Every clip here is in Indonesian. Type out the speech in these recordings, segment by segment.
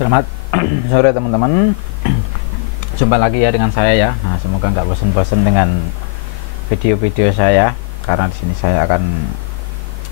Selamat sore teman-teman. Jumpa lagi ya dengan saya ya. Nah, semoga nggak bosan-bosan dengan video-video saya karena di sini saya akan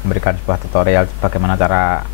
memberikan sebuah tutorial bagaimana cara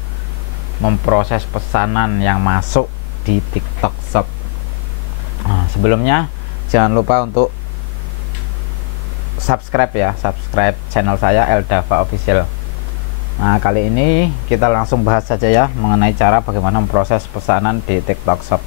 memproses pesanan yang masuk di TikTok Shop. Nah, sebelumnya jangan lupa untuk subscribe ya, subscribe channel saya Eldava Official. Nah kali ini kita langsung bahas saja ya mengenai cara bagaimana memproses pesanan di TikTok Shop.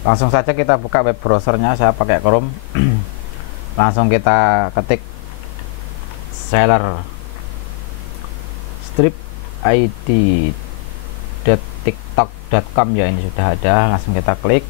Langsung saja kita buka web browsernya saya pakai Chrome. Langsung kita ketik seller strip id tiktok.com ya ini sudah ada. Langsung kita klik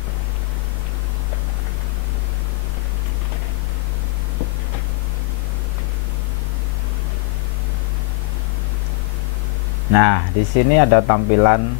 Nah, di sini ada tampilan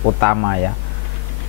utama ya.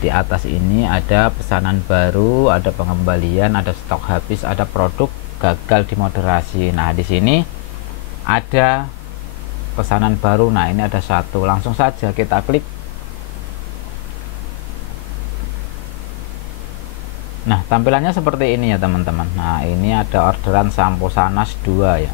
Di atas ini ada pesanan baru, ada pengembalian, ada stok habis, ada produk gagal dimoderasi. Nah, di sini ada pesanan baru. Nah, ini ada satu. Langsung saja kita klik. Nah, tampilannya seperti ini ya, teman-teman. Nah, ini ada orderan sampo sanas 2 ya.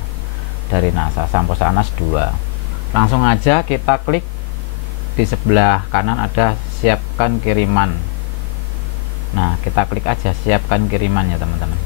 Dari NASA, sampo sanas 2 langsung aja kita klik di sebelah kanan ada siapkan kiriman. Nah kita klik aja siapkan kiriman ya teman-teman.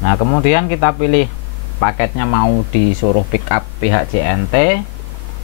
Nah kemudian kita pilih paketnya mau disuruh pick up pihak JNT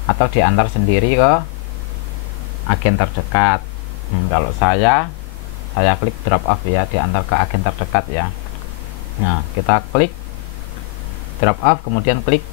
atau diantar sendiri ke agen terdekat. Hmm, kalau saya saya klik drop off ya diantar ke agen terdekat ya. Nah kita klik drop off kemudian klik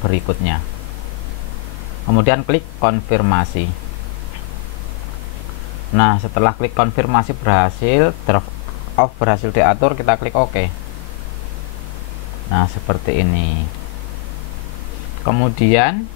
berikutnya. Kemudian klik konfirmasi. Nah setelah klik konfirmasi berhasil drop off berhasil diatur kita klik OK. Nah seperti ini. Kemudian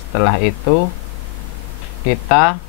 setelah itu kita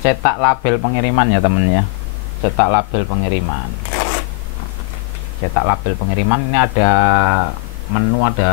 cetak label pengiriman ya temen ya. Cetak label pengiriman. Cetak label pengiriman ini ada menu ada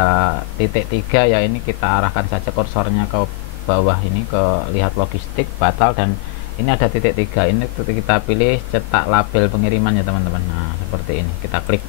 titik tiga ya ini kita arahkan saja kursornya ke bawah ini ke lihat logistik batal dan ini ada titik tiga. Ini kita pilih cetak label pengiriman ya teman-teman. Nah seperti ini. Kita klik.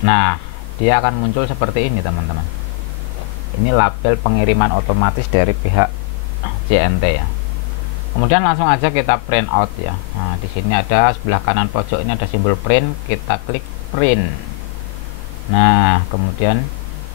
Nah dia akan muncul seperti ini teman-teman. Ini label pengiriman otomatis dari pihak JNT ya kemudian langsung aja kita print out ya. Nah di sini ada sebelah kanan pojok ini ada simbol print kita klik print. Nah kemudian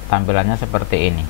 tampilannya seperti ini.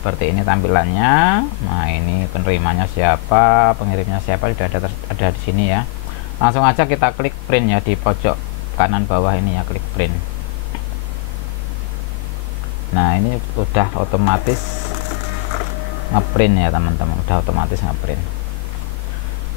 Seperti ini tampilannya. Nah ini penerimanya siapa pengirimnya siapa sudah ada ada di sini ya. Langsung aja kita klik print ya di pojok kanan bawah ini ya klik print. Nah ini sudah otomatis ngeprint ya teman-teman. Udah otomatis ngeprint.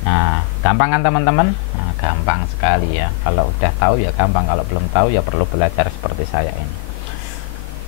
Nah gampang kan teman-teman? Nah, gampang sekali ya. Kalau udah tahu ya gampang. Kalau belum tahu ya perlu belajar seperti saya ini.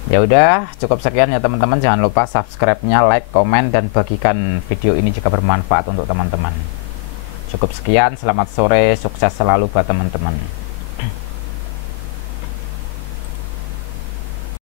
Ya udah cukup sekian ya teman-teman. Jangan lupa subscribe nya like komen dan bagikan video ini jika bermanfaat untuk teman-teman. Cukup sekian. Selamat sore. Sukses selalu buat teman-teman